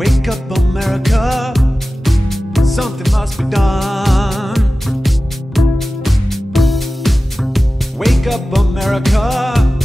Wake up, America. Something must be done. Wake up, America.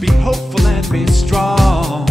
Be hopeful and be strong.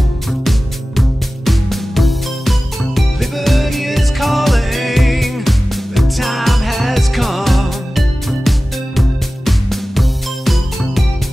Liberty is calling. The time has come.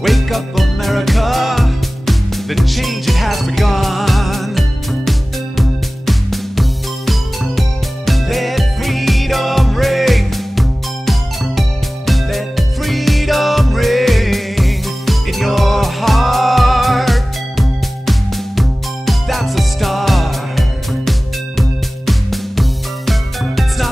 Wake up, America. The change it has begun.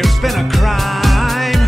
There's been a crime.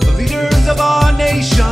The leaders of our nation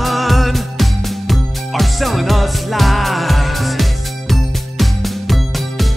are selling us lies.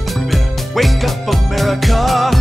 You better wake up, America.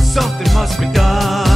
Something must be done.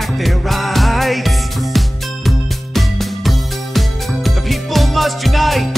Back their rights. The people must unite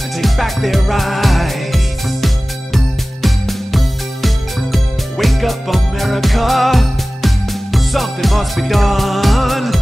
and take back their rights. Wake up, America. Something must be done.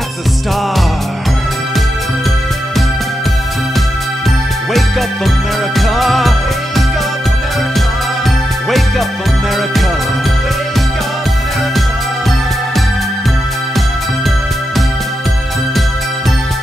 That's a star. Wake up, America. Wake up, America.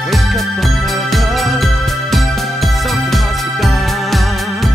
Wake up, America. Something must be done.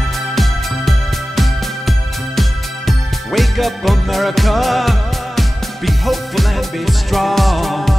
Wake up, America. Be hopeful and be strong.